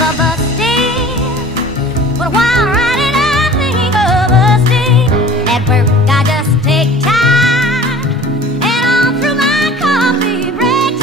I.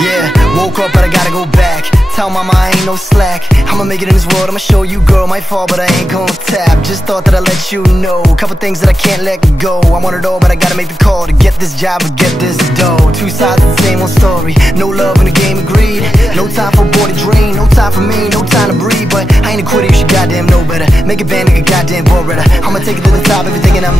Yeah, woke up, but I gotta go back. Tell mama I ain't no slack. I'ma make it in this world, I'ma show you, girl. Might fall, but I ain't gon' tap. Just thought that I'd let you know. Couple things that I can't let go. I want it all, but I gotta make the call to get this job or get this dough. Two sides of the same old story. No love in the game of greed. No time for boy to dream. Time for me, no time to breathe. But I ain't a quitter, you should goddamn know better. Make a band, nigga, goddamn ball better. I'ma take it to the top, everything and I'm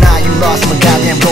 not. You lost, I'm a goddamn go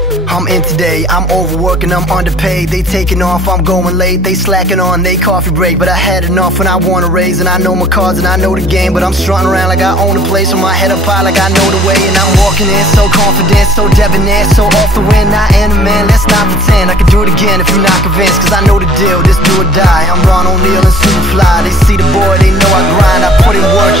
I'm in today, I'm overworking, I'm underpaid. They taking off, I'm going late. They slacking on, they coffee break. But I had enough and I want to raise. And I know my cards and I know the game. But I'm strutting around like I own the place. With my head up high like I know the way. And I'm walking in so confident, so debonair, so off the wind. I am a man, let's not pretend. I can do it again if you're not convinced. Cause I know the deal, this do or die. I'm Ron O'Neal and Superfly. They see the boy, they know I grind. I put in work.